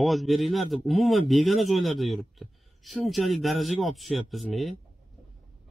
ovoz beringlar deb umuman begona joylarda yuribdi. Shunchalik darajaga olib tushyapmizmi e?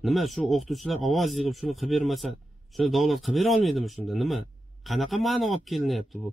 nima shu o'qituvchilar ovoz yig'ib shuni qilib bermasa shuni davlat qilib bera olmaydimi shunda? Nima qanaqa ma'no olib kelinyapti bu?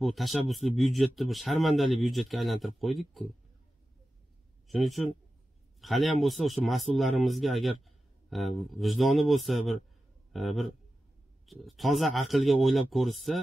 Bu tashabbusli byudjetni bir sharmandali byudjetga aylantirib qo'ydikku. Shuning uchun hali ham bo'lsa o'sha mas'ullarimizga agar e, vijdoni bo'lsa bir e, bir toza aqlga o'ylab ko'rishsa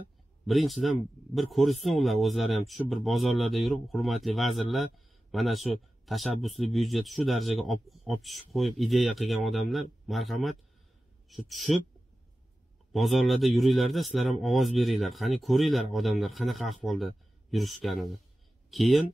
birinchidan bir ko'rishsin ular o'zlari ham. Tushib bir bozorlarda yurib hurmatli vazirlar mana shu tashabbusli byudjet shu darajaga olib tushib qo'yib ideya qilgan odamlar marhamat. Shu tushib bozorlarda yuringlarda sizlar ham ovoz beringlar. Qani ko'ringlar odamlar qanaqa ahvolda yurishganini. Keyin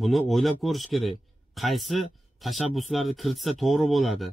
buni o'ylab ko'rish kerak. Qaysi tashabbuslarni kiritsa to'g'ri bo'ladi?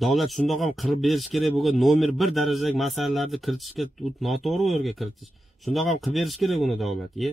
Davlat shundoq ham qirib berish kerak bo'lgan nomer bir darajadagi masalalarni kiritishga noto'g'ri u yerga kiritish. Shundoq ham qilib berish kerak uni davlat e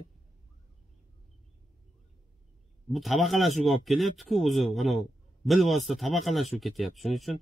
bu tabaqalashuvga olib kelyaptiku o'zi anavi bilvosita tabaqalashuv ketyapti. Shuning uchun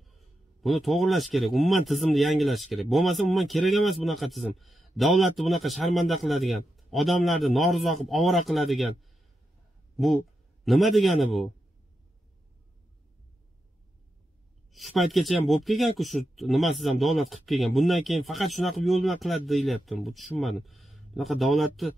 buni to'g'irlash kerak umuman tizimni yangilash kerak. Bo'lmasa umuman kerak emas bunaqa tizim. Davlatni bunaqa sharmanda qiladigan odamlarni norizo qilib ovora qiladigan. Bu nima degani bu? Shu paytgacha ham bo'lib kelganku shu nimasiz ham davlat qilib kelgan. Bundan keyin faqat shunaqa yo'l bilan qiladi deyilyapti bu tushunmadim. Bunaqa davlatni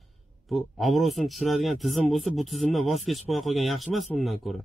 bu obro'sini tushiradigan tizim bo'lsa bu tizimdan voz kechib qo'ya qolgan yaxshi emas bundan ko'ra.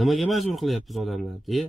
Nimaga majbur qilyapmiz odamlarni e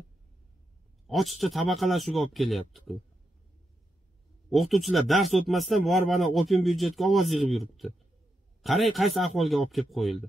ochiqcha tabaqalashuvga olib kelyaptiku. O'qituvchilar dars o'tmasdan borib ana open byudjetga ovoz yig'ib yuribdi. Qarang qaysi ahvolga olib kelib qo'yildi.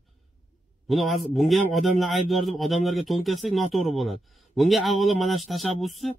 Buni bunga ham odamlar aybdor deb odamlarga to'nkazsak noto'g'ri bo'ladi. Bunga avvalo mana shu tashabbusni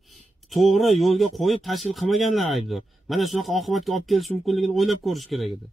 to'g'ri yo'lga qo'yib tashkil qilmaganlar aybdor mana shunaqa oqibatga olib kelishi mumkinligini o'ylab ko'rish kerak edi.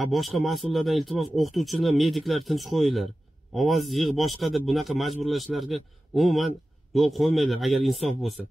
A boshqa mas'ullardan iltimos o'qituvchilar mediklar tinch qo'yinglar. Ovoz yig' boshqa deb bunaqa majburlashlarga umuman yo'l qo'ymanglar agar insof bo'lsa.